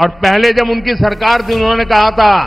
और पहले जब उनकी सरकार थी, उन्होंने कहा था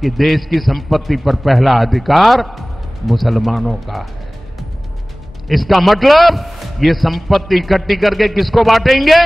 कि देश की संपत्ति पर पहला अधिकार मुसलमानों का है। इसका मतलब ये संपत्ति इकट्ठी करके किसको बांटेंगे?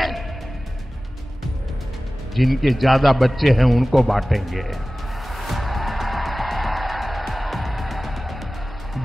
जिनके ज़्यादा बच्चे हैं, उनको बांटेंगे।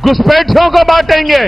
घुसपैठियों को बांटेंगे।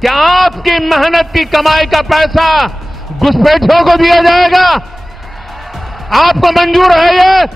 क्या आपकी मेहनत की कमाई का पैसा घुसपैठियों को दिया जाएगा? आपको मंजूर है ये?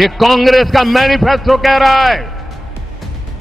ये कांग्रेस का मैनिफेस्टो कह रहा है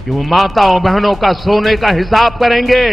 कि वो माताओं बहनों का सोने का हिसाब करेंगे,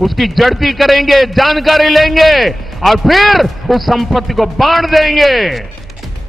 उसकी जड़ती करेंगे, जानकारी लेंगे और फिर उस संपत्ति को बांट देंगे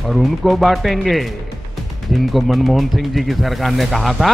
और उनको बांटेंगे। जिनको मनमोहन सिंह जी की सरकार ने कहा था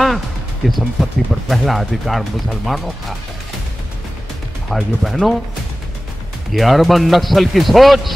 कि संपत्ति पर पहला अधिकार मुसलमानों का है। भाइयों बहनों, ये अर्बन नक्सल की सोच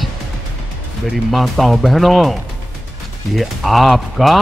मेरी माताओं, बहनों, ये आपका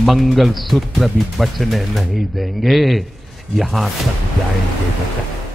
मंगल सूत्र भी बचने नहीं देंगे। यहाँ तक जाएँगे बेटा